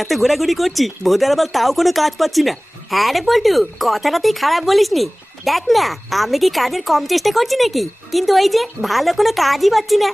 এত ঘোরাঘুরি করছি ভোদার আবার তাও কোনো কাজ পাচ্ছি না। হ্যাঁ রে পল্টু, কথাটা তুই খারাপ বলিসনি। দেখ না, আমি কি কাজের কম চেষ্টা করছি নাকি? কিন্তু ওই যে ভালো কোনো কাজই পাচ্ছি না।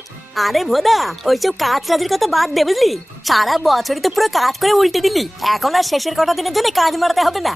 আরে ভোদা, ওইসব কাজ কাজের কথা বাদ দে বুঝলি? সারা বছরই তো পুরো কাজ করে উল্টে দিলি। এখন আর শেষের কটা দিনের জন্য কাজ মারাতে হবে না।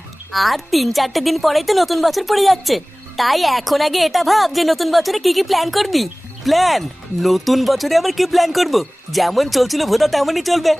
আর তিন চারটে দিন পরেই তো নতুন বছর পড়ে যাচ্ছে। তাই এখন আগে এটা ভাব যে নতুন বছরে কি কি প্ল্যান করবি? প্ল্যান নতুন বছরে আবার কি প্ল্যান করব? যেমন চলছিল ভোদা তেমনই চলবে।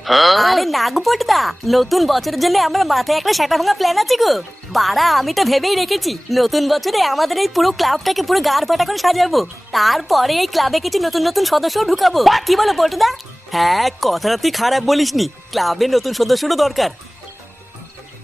আরে নাগপটদা নতুন বছরের জন্য আমার মাথায় একটা সেটা ভাঙা প্ল্যান আছে গো। বাড়া আমি তো ভেবেই রেখেছি নতুন বছরে আমাদের এই পুরো ক্লাবটাকে পুরো গাড় ফাটা করে সাজাবো। তারপরে এই ক্লাবে কিছু নতুন নতুন সদস্য ঢুকাবো। কি বলো পটদা হ্যাঁ কথাটা তুই খারাপ বলিসনি। ক্লাবে নতুন সদস্যরও দরকার।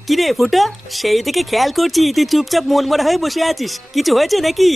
কিরে ফুটা সেই থেকে খেয়াল করছি তুই চুপচাপ মন মরা হয়ে বসে আছিস। কিছু হয়েছে নাকি?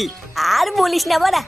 আর বলিস না বাড়া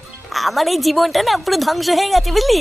আমার এই জীবনটা না পুরো ধ্বংস হয়ে গেছে বুঝলি?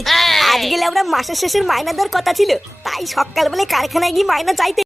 আজকে আমরা মাসের শেষের মাইনা দেওয়ার কথা ছিল। তাই সকাল সকালবেলায় কারখানায় গিয়ে মাইনা চাইতে